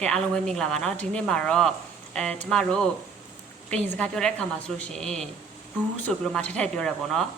ကဲအားလုံးပဲမင်္ဂလာပါနော်ဒီနေ့မှာတော့အဲကျမတို့ကရင်စကားပြောတဲ့အခါမှာဆိုလို့ရှိရင်ဘူးဆိုပြီးတော့မှထက်ထက်ပြောရပါတော့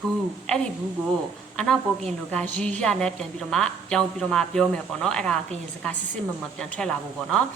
ဘူးအဲ့ဒီဘူးကိုအနောက်ပေါ်ကင်လူကရီရနဲ့ပြန်ပြီးတော့မှပြောင်းပြီးတော့မှပြောမယ်ပေါ့နော်အဲ့ဒါကရင်စကားစစ်စစ်မမပြန်ထွက်လာဘူးပေါ့နော်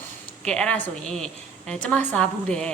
ကဲအဲ့ဒါဆိုရင်အဲကျမစားဘူးတယ်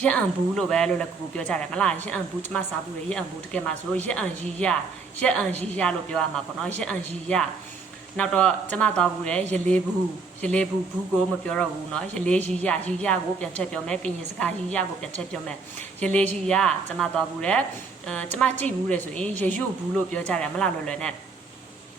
ရင့်အံဘူးလို့ပဲလို့လည်းကိုကိုပြောကြတယ်မလားရင့်အံဘူးကျမစားဘူးတယ်ရင့်အံဘူးတကယ်မှဆိုရင့်အံရီရရင့်အံရီရလို့ပြောရမှာပေါ့နော်ရင့်အံရီရ နောက်တော့ကျမသွားဘူးလေရလေးဘူးရလေးဘူးဘူးကိုမပြောတော့ဘူးเนาะရလေးရီရရီရကိုပြန်ချက်ပြောမယ်ကရင်စကားရီရကိုပြန်ချက်ပြောမယ်ရလေးရီရကျမသွားဘူးလေအဲကျမကြည့်ဘူးလေဆိုရင်ရရွဘူးလို့ပြောကြတယ်မလားလွယ်လွယ်နဲ့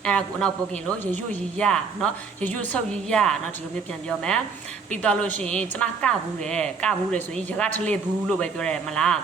အဲ့ဒါကိုအနောက်ပုတ်ခင်လို့ရရွရီရเนาะရရွဆုပ်ရီရเนาะဒီလိုမျိုးပြန်ပြောမယ်ပြီးတော့လို့ရှိရင်ကျမကဘူးတယ်ကဘူးတယ်ဆိုရင်ရကထလေးဘူးလို့ပဲပြောရတယ်မလား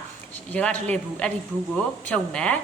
ရကထလေးဘူးအဲ့ဒီဘူးကိုဖြုတ်မယ်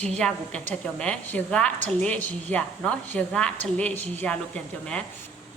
ရီရကိုပြန်ထပ်ပြောမယ်ရကထလေရီရเนาะရကထလေရီရလို့ပြန်ပြောမယ်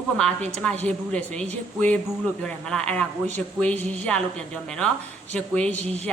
ဥပမာအပြင်ကျမရေဘူးတယ်ဆိုရင်ရေကွေးဘူးလို့ပြောတယ်မလားအဲ့ဒါကိုရေကွေးရီရလို့ပြန်ပြောမယ်နော်ရေကွေးရီရ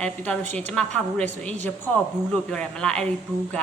အဲပြီးတော့လို့ရှိရင်ကျမဖဘူးတယ်ဆိုရင်ရဖော့ဘူးလို့ပြောတယ်မလားအဲ့ဒီဘူးက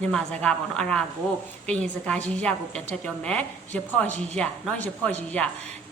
မြန်မာစကားပေါ့နော်အဲ့ဒါကိုကရင်စကားရီရကိုပြန်ထည့်ပြောမယ်ရဖော့ရီရနော်ရဖော့ရီရ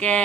ကဲ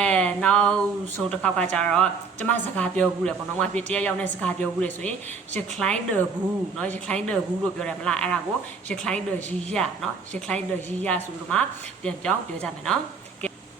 နောက်ဆုံးတစ်ခေါက်ကကြတော့ကျမစကားပြောဘူးတယ်ပေါ့နော်ဟိုအပြင်တရက်ရောက်နေစကားပြောဘူးတယ်ဆိုရင်ရခလိုင်းတယ်ဘူးနော်ရခလိုင်းတယ်ဘူးလို့ပြောတယ်မလားအဲ့ဒါကိုရခလိုင်းတယ်ရီရနော်ရခလိုင်းတယ်ရီရဆိုလို့မှပြန်ပြောင်းပြောကြမယ်နော်နော်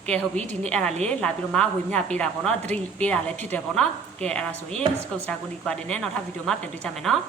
ကဲဟုတ်ပြီဒီနေ့အဲ့ဒါလေးလာပြီးတော့မှဝေမျှပေးတာပေါ့နော်သတိပေးတာလည်းဖြစ်တယ်ပေါ့နော်ကဲအဲ့ဒါဆိုရင် scope star ကိုဒီကွာတင်နဲ့နောက်ထပ်ဗီဒီယိုမှာပြန်တွေ့ကြမယ်နော်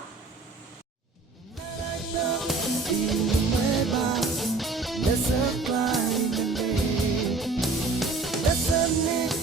Let's